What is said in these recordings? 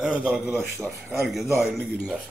Evet arkadaşlar, herkese hayırlı günler.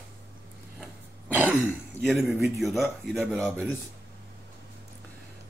Yeni bir videoda yine beraberiz.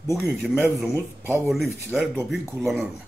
Bugünkü mevzumuz powerliftçiler doping kullanır mı?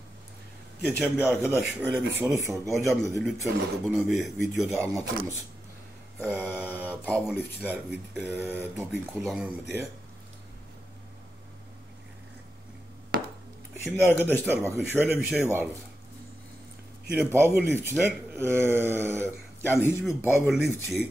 Geçen bir arkadaş öyle bir soru sordu. Hocam dedi lütfen dedi bunu bir videoda anlatır mısın? Ee, powerliftçiler e, doping kullanır mı diye. Şimdi arkadaşlar bakın şöyle bir şey vardır. Şimdi powerliftçiler e, yani hiçbir powerliftçi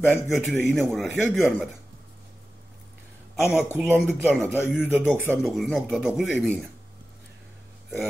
ben götüne iğne vurarken görmedim. Ama kullandıklarına da yüzde 99.9 eminim. Ee,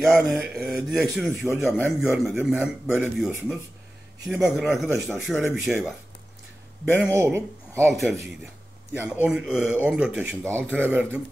yani e, diyeceksiniz ki hocam hem görmedim hem böyle diyorsunuz. Şimdi bakın arkadaşlar şöyle bir şey var. Benim oğlum halterciydi. Yani 10, e, 14 yaşında haltere verdim.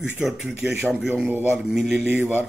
3-4 Türkiye şampiyonluğu var, milliliği var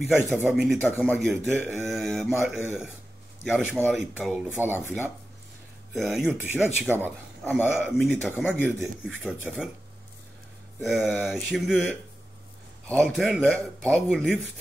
birkaç defa milli takıma girdi. E, e, yarışmalar iptal oldu falan filan. E, yurt dışına çıkamadı. Ama milli takıma girdi 3-4 sefer. E, şimdi halterle powerlift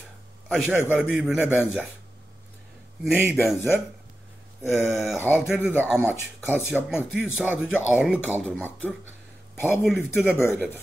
aşağı yukarı birbirine benzer. Neyi benzer? E, halterde de amaç kas yapmak değil sadece ağırlık kaldırmaktır. Powerlift'te de böyledir.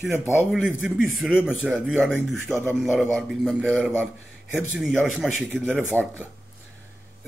Şimdi powerlifting bir sürü mesela dünyanın en güçlü adamları var, bilmem neler var. Hepsinin yarışma şekilleri farklı.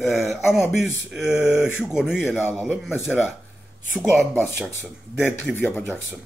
Ee, ama biz e, şu konuyu ele alalım. Mesela squat basacaksın, deadlift yapacaksın,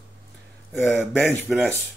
e, bench press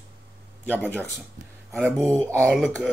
yapacaksın. Hani bu ağırlık e,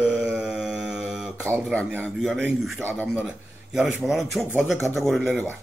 kaldıran yani dünyanın en güçlü adamları yarışmaların çok fazla kategorileri var.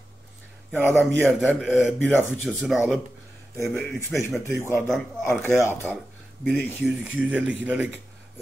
Yani adam yerden e, bira fıçısını alıp 3-5 e, metre yukarıdan arkaya atar. Biri 200-250 kiloluk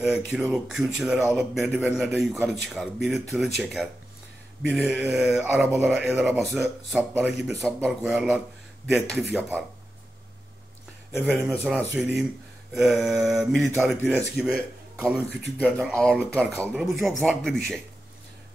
e, kiloluk külçeleri alıp merdivenlerden yukarı çıkar. Biri tırı çeker. Biri e, arabalara el arabası sapları gibi saplar koyarlar. Deadlift yapar. Efendime sana söyleyeyim e, military press gibi kalın kütüklerden ağırlıklar kaldırır. Bu çok farklı bir şey.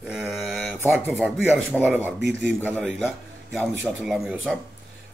E, farklı farklı yarışmaları var bildiğim kadarıyla. Yanlış hatırlamıyorsam.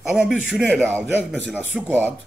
Ama biz şunu ele alacağız. Mesela squat,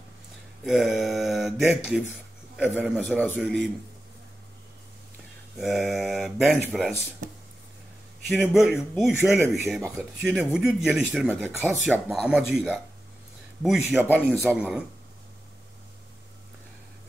e, deadlift, efendim mesela söyleyeyim e, bench press. Şimdi bu, bu şöyle bir şey bakın. Şimdi vücut geliştirmede kas yapma amacıyla bu işi yapan insanların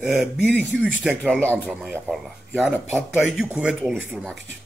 e, 1 2 3 tekrarlı antrenman yaparlar. Yani patlayıcı kuvvet oluşturmak için.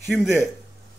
Şimdi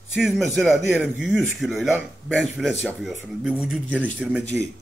siz mesela diyelim ki 100 kiloyla bench press yapıyorsunuz. Bir vücut geliştirmeci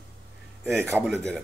e, kabul edelim.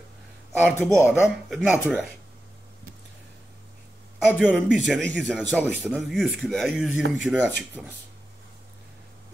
Artı bu adam natural. Atıyorum bir sene iki sene çalıştınız 100 kiloya 120 kiloya çıktınız.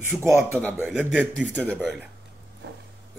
Squat'ta da böyle, deadlift'te de böyle.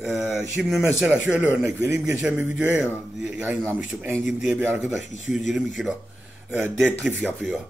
Ee, şimdi mesela şöyle örnek vereyim. Geçen bir videoya yayınlamıştım. Engin diye bir arkadaş 220 kilo e, deadlift yapıyor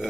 e,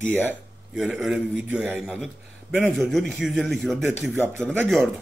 diye. Öyle, öyle bir video yayınladık. Ben o çocuğun 250 kilo deadlift yaptığını da gördüm.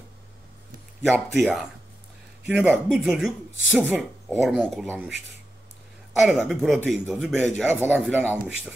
Yaptı yani. Şimdi bak bu çocuk sıfır hormon kullanmıştır. Arada bir protein dozu, BCA falan filan almıştır.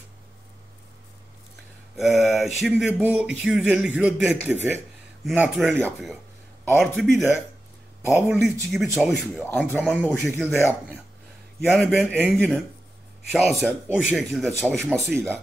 Ee, şimdi bu 250 kilo deadlift'i natural yapıyor. Artı bir de powerliftçi gibi çalışmıyor. Antrenmanını o şekilde yapmıyor. Yani ben Engin'in şahsen o şekilde çalışmasıyla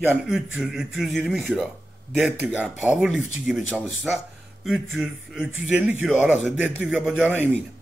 yani 300-320 kilo deadlift yani powerliftçi gibi çalışsa 300-350 kilo arası deadlift yapacağına eminim.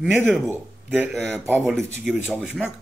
Nedir bu de, e, powerliftçi gibi çalışmak?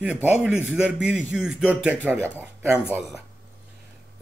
Yine powerliftçiler 1, 2, 3, 4 tekrar yapar en fazla.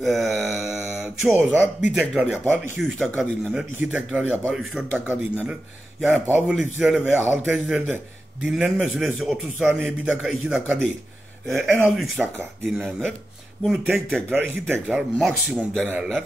Ee, çoğu zaman bir tekrar yapar, 2-3 dakika dinlenir, 2 tekrar yapar, 3-4 dakika dinlenir. Yani powerliftçilerde veya haltercilerde dinlenme süresi 30 saniye, 1 dakika, 2 dakika değil. Ee, en az 3 dakika dinlenir. Bunu tek tekrar, iki tekrar maksimum denerler.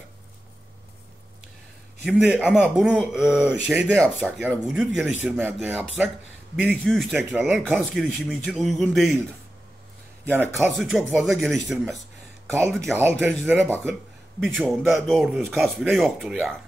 Şimdi ama bunu e, şeyde yapsak yani vücut geliştirmede yapsak 1-2-3 tekrarlar kas gelişimi için uygun değildir. Yani kası çok fazla geliştirmez. Kaldı ki haltercilere bakın birçoğunda doğru düz kas bile yoktur yani.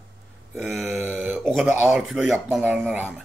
Ee, o kadar ağır kilo yapmalarına rağmen.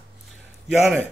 Yani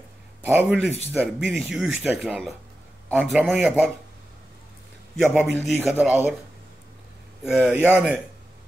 powerliftçiler 1-2-3 tekrarlı antrenman yapar yapabildiği kadar ağır. Ee, yani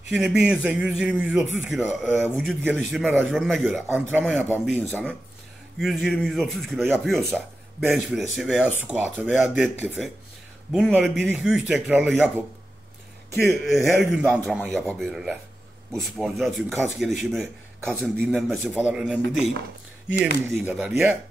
şimdi bir insan 120-130 kilo e, vücut geliştirme raconuna göre antrenman yapan bir insanın 120-130 kilo yapıyorsa bench press'i veya squat'ı veya deadlift'i bunları 1-2-3 tekrarlı yapıp Ki e, her gün de antrenman yapabilirler bu sporcular. Çünkü kas gelişimi, kasın dinlenmesi falan önemli değil. Yiyebildiğin kadar ye.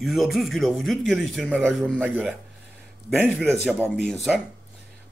130 kilo vücut geliştirme raconuna göre bench press yapan bir insan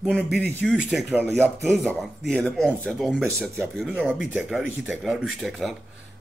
bunu 1-2-3 tekrarla yaptığı zaman diyelim 10 set 15 set yapıyoruz ama bir tekrar 2 tekrar 3 tekrar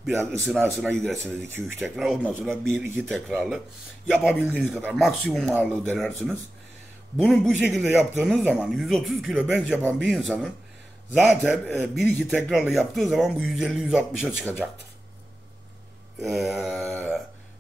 biraz ısına ısına gidersiniz 2-3 tekrar ondan sonra 1-2 tekrarlı yapabildiğiniz kadar maksimum ağırlığı denersiniz. Bunu bu şekilde yaptığınız zaman 130 kilo bench yapan bir insanın zaten 1-2 tekrarla yaptığı zaman bu 150-160'a çıkacaktır. Ee,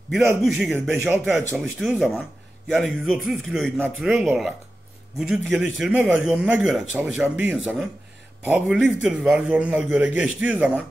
biraz bu şekilde 5-6 ay çalıştığı zaman yani 130 kiloyu natürel olarak vücut geliştirme raconuna göre çalışan bir insanın powerlifter raconuna göre geçtiği zaman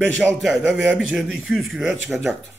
5-6 ayda veya bir senede 200 kiloya çıkacaktır.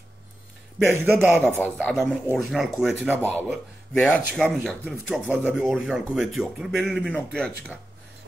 Belki de daha da fazla. Adamın orijinal kuvvetine bağlı veya çıkamayacaktır. Çok fazla bir orijinal kuvveti yoktur. Belirli bir noktaya çıkar.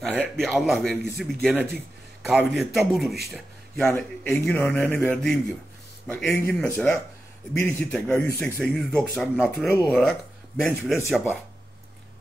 Yani bir Allah vergisi, bir genetik kabiliyet de budur işte. Yani Engin örneğini verdiğim gibi. Bak Engin mesela 1-2 tekrar 180-190 natural olarak bench press yapar.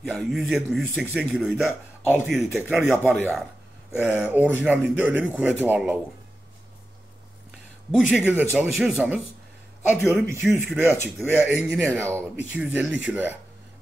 Yani 170-180 kiloyu da 6-7 tekrar yapar yani. Ee, orijinalinde öyle bir kuvveti var lavuğun. Bu şekilde çalışırsanız atıyorum 200 kiloya çıktı veya Engin'i ele alalım 250 kiloya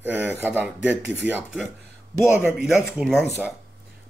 e, kadar deadlift'i yaptı. Bu adam ilaç kullansa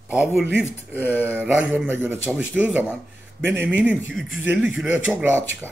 powerlift e, rajonuna göre çalıştığı zaman ben eminim ki 350 kiloya çok rahat çıkar.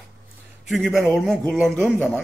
Çünkü ben hormon kullandığım zaman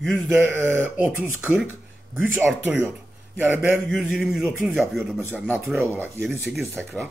yüzde 30-40 güç arttırıyordu. Yani ben 120-130 yapıyordum mesela natural olarak 7-8 tekrar.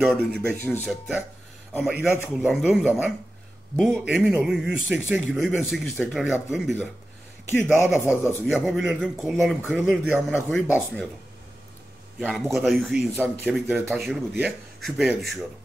4. 5. sette. Ama ilaç kullandığım zaman bu emin olun 180 kiloyu ben 8 tekrar yaptığımı bilirim. Ki daha da fazlasını yapabilirdim. Kollarım kırılır diye amına koyup basmıyordum. Yani bu kadar yükü insan kemiklere taşır mı diye şüpheye düşüyordum.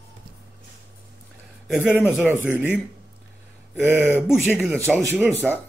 Efendim mesela söyleyeyim. E, bu şekilde çalışılırsa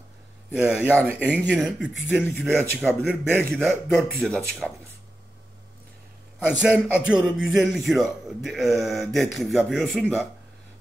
e, yani Engin'in 350 kiloya çıkabilir. Belki de 400'e de çıkabilir. Hani sen atıyorum 150 kilo e, deadlift yapıyorsun da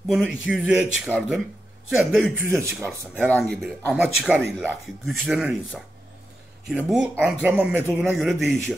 bunu 200'e çıkardın. Sen de 300'e çıkarsın herhangi biri. Ama çıkar illaki. Güçlenir insan. Şimdi bu antrenman metoduna göre değişir.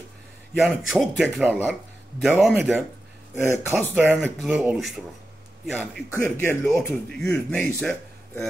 Yani çok tekrarlar devam eden e, kas dayanıklılığı oluşturur. Yani 40, 50, 30, 100 neyse e,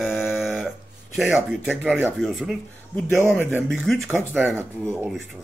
şey yapıyor, tekrar yapıyorsunuz. Bu devam eden bir güç kas dayanıklılığı oluşturur.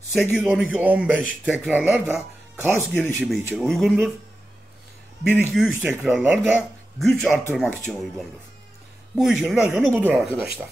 8, 12, 15 tekrarlar da kas gelişimi için uygundur. 1, 2, 3 tekrarlar da güç arttırmak için uygundur. Bu işin raconu budur arkadaşlar.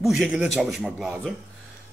Bu şekilde çalışmak lazım.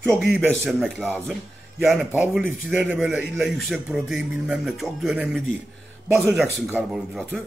Çok iyi beslenmek lazım. Yani powerliftçiler de böyle illa yüksek protein bilmem ne çok da önemli değil. Basacaksın karbonhidratı.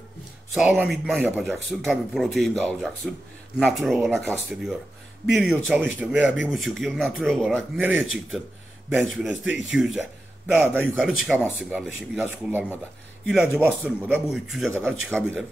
Sağlam idman yapacaksın. Tabii protein de alacaksın. Natural olarak kastediyor. Bir yıl çalıştın veya bir buçuk yıl natural olarak nereye çıktın? Bench press'te 200'e. Daha da yukarı çıkamazsın kardeşim ilaç kullanmadan. İlacı bastın mı da bu 300'e kadar çıkabilir.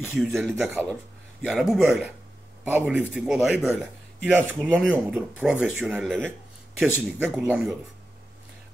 250'de kalır. Yani bu böyle. Powerlifting olayı böyle. İlaç kullanıyor mudur profesyonelleri? Kesinlikle kullanıyordur.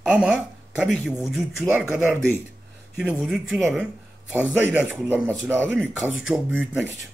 Ama tabii ki vücutçular kadar değil. Şimdi vücutçuların fazla ilaç kullanması lazım ki kası çok büyütmek için.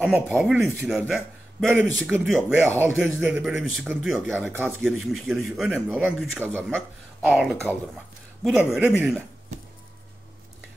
Ama powerliftçilerde böyle bir sıkıntı yok. Veya haltercilerde böyle bir sıkıntı yok. Yani kas gelişmiş gelişmiş. Önemli olan güç kazanmak, ağırlık kaldırmak. Bu da böyle bilinen.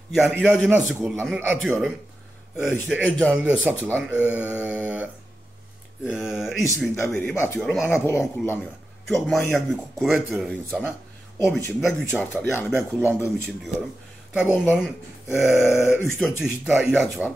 Yani ilacı nasıl kullanılır? Atıyorum e, işte eczanede satılan e, e, ismini de vereyim atıyorum anapolon kullanıyor. Çok manyak bir kuvvet verir insana. O biçimde güç artar. Yani ben kullandığım için diyorum. Tabi onların e, 3-4 çeşit daha ilaç var.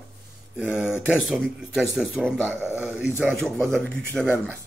E, testosteron, testosteron da e, insana çok fazla bir güç de vermez.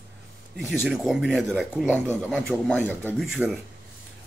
İkisini kombine ederek kullandığın zaman çok manyak da güç verir.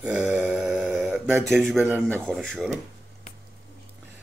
E, ben tecrübelerimle konuşuyorum.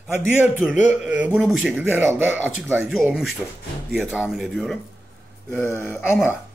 Ha diğer türlü e, bunu bu şekilde herhalde açıklayıcı olmuştur diye tahmin ediyorum. E, ama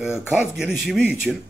e, kas gelişimi için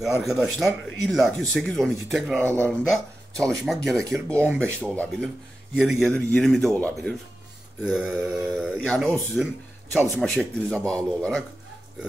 e, arkadaşlar illaki 8-12 tekrar aralarında çalışmak gerekir. Bu 15'te olabilir. Yeri gelir 20'de olabilir. E, yani o sizin çalışma şeklinize bağlı olarak e,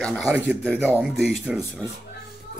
yani hareketleri devamlı değiştirirsiniz.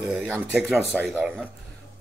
E, yani tekrar sayılarını.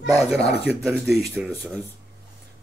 Bazen hareketleri değiştirirsiniz.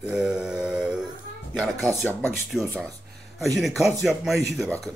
Ee, yani kas yapmak istiyorsanız. Ha şimdi kas yapma işi de bakın.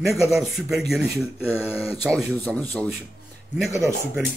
Ne kadar süper gelişir, e, çalışırsanız çalışın. Ne kadar süper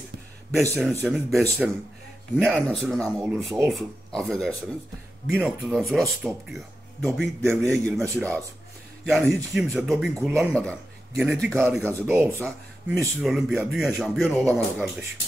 Beslenirseniz beslenin. Ne anasının ama olursa olsun affedersiniz bir noktadan sonra stop diyor. Doping devreye girmesi lazım. Yani hiç kimse doping kullanmadan genetik harikası da olsa Mr. Olympia dünya şampiyonu olamaz kardeşim.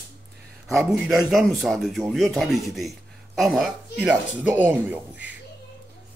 Ha bu ilaçlar mı sadece oluyor? Tabii ki değil. Ama ilaçsız da olmuyor bu iş.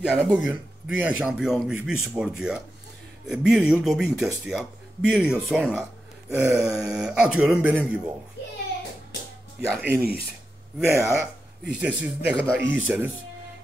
Yani bugün dünya şampiyonu olmuş bir sporcuya e, bir yıl doping testi yap. Bir yıl sonra e, atıyorum benim gibi olur. Yani en iyisi. Veya işte siz ne kadar iyiyseniz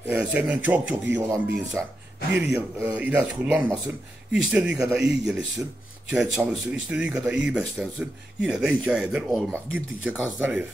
e, senden çok çok iyi olan bir insan bir yıl e, ilaç kullanmasın. istediği kadar iyi gelişsin. Şey çalışsın. istediği kadar iyi beslensin. Yine de hikayedir olmaz. Gittikçe kaslar erir.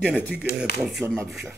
Genetik e, pozisyonuna düşer.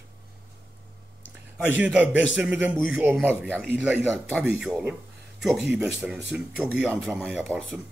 Ha şimdi tabii beslenmeden bu iş olmaz mı? Yani illa illa tabii ki olur. Çok iyi beslenirsin, çok iyi antrenman yaparsın.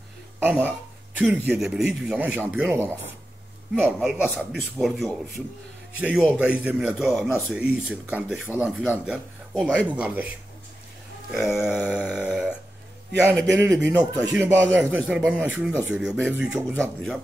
Ama Türkiye'de bile hiçbir zaman şampiyon olamazsın. Normal vasat bir sporcu olursun. İşte yolda izle millet, o nasıl iyisin kardeş falan filan der. Olay bu kardeşim. Ee, yani belirli bir nokta. Şimdi bazı arkadaşlar bana şunu da söylüyor. Mevzuyu çok uzatmayacağım.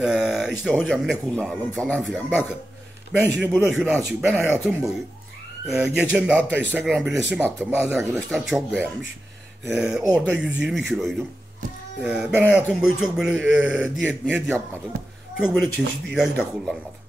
Ee, işte hocam ne kullanalım falan filan. Bakın ben şimdi burada şunu açayım. Ben hayatım boyu ee, geçen de hatta Instagram bir resim attım. Bazı arkadaşlar çok beğenmiş. Ee, orada 120 kiloydum. Ee, ben hayatım boyu çok böyle e, diyet niyet yapmadım. Çok böyle çeşitli ilaç da kullanmadım.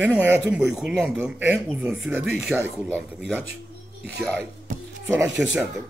Benim hayatım boyu kullandığım en uzun sürede iki ay kullandım ilaç. iki ay. Sonra keserdim.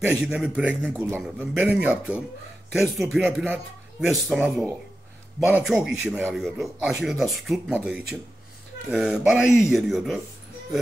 Peşinden bir pregnin kullanırdım. Benim yaptığım testopirapinat ve stanazol. Bana çok işime yarıyordu. Aşırı da su tutmadığı için. E, bana iyi geliyordu e,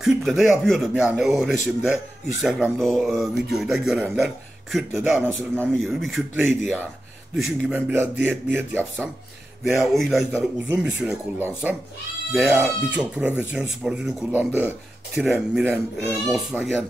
kütle de yapıyordum yani o resimde Instagram'da o e, videoyu da görenler kütle de anasının namı gibi bir kütleydi yani. Düşün ki ben biraz diyet miyet yapsam veya o ilaçları uzun bir süre kullansam veya birçok profesyonel sporcunun kullandığı tren, miren, e, Volkswagen,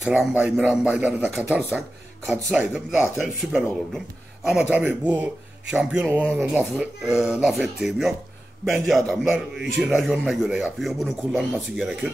tramvay, mirambayları da katarsak, katsaydım zaten süper olurdum. Ama tabii bu şampiyon olana da lafı, e, laf ettiğim yok. Bence adamlar işi raconuna göre yapıyor. Bunu kullanması gerekir.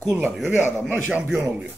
Kullanıyor ve adamlar şampiyon oluyor.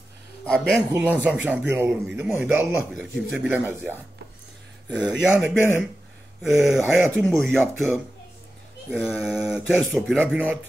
Ha ben kullansam şampiyon olur muydum? Onu da Allah bilir. Kimse bilemez yani. Ee, yani benim e, hayatım boyu yaptığım e, testopirapinot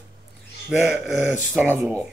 ve e, stanozol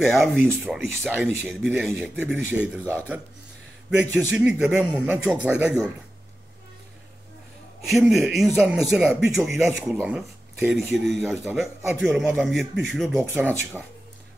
veya Winstrol. ikisi aynı şeydir. Biri enjekte, biri şeydir zaten. Ve kesinlikle ben bundan çok fayda gördüm. Şimdi insan mesela birçok ilaç kullanır. Tehlikeli ilaçları. Atıyorum adam 70 kilo 90'a çıkar.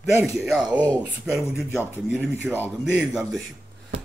Der ki ya o süper vücut yaptım 20 kilo aldım. Değil kardeşim.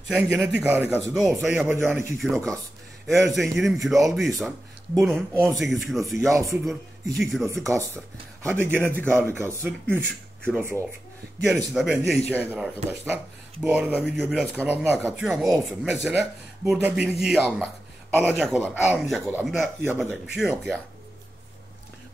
Sen genetik harikası da olsa yapacağın 2 kilo kas. Eğer sen 20 kilo aldıysan bunun 18 kilosu yağ sudur, 2 kilosu kastır. Hadi genetik harikasın 3 kilosu olsun. Gerisi de bence hikayedir arkadaşlar. Bu arada video biraz kanalına kaçıyor ama olsun. Mesele burada bilgiyi almak. Alacak olan, almayacak olan da yapacak bir şey yok ya.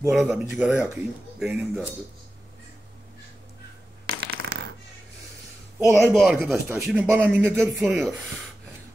Bu arada bir cigara yakayım. Beynim döndü. Olay bu arkadaşlar. Şimdi bana millet hep soruyor.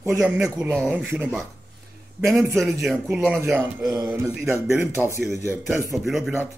Hocam ne kullanalım? Şunu bak. Benim söyleyeceğim, kullanacağım e, ilaç, benim tavsiye edeceğim testopinopinat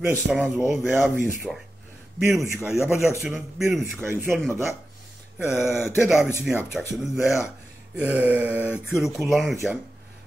ve stanozol veya Winstol. Bir buçuk ay yapacaksınız. Bir buçuk ayın sonunda da e, tedavisini yapacaksınız veya e, kürü kullanırken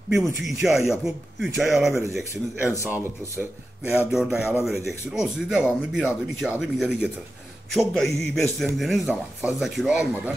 bir buçuk iki ay yapıp üç ay ara vereceksiniz en sağlıklısı veya dört ay ara vereceksiniz. O sizi devamlı bir adım iki adım ileri getirir. Çok da iyi beslendiğiniz zaman fazla kilo almadan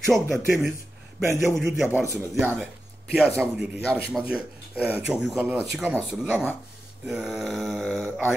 çok da temiz bence vücut yaparsınız. Yani piyasa vücudu yarışmacı e, çok yukarılara çıkamazsınız ama e,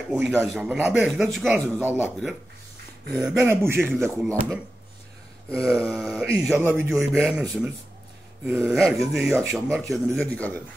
o ilaçlarla ha, belki de çıkarsınız Allah bilir. E, ben bu şekilde kullandım. E, inşallah videoyu beğenirsiniz. Ee, herkese iyi akşamlar. Kendinize dikkat edin.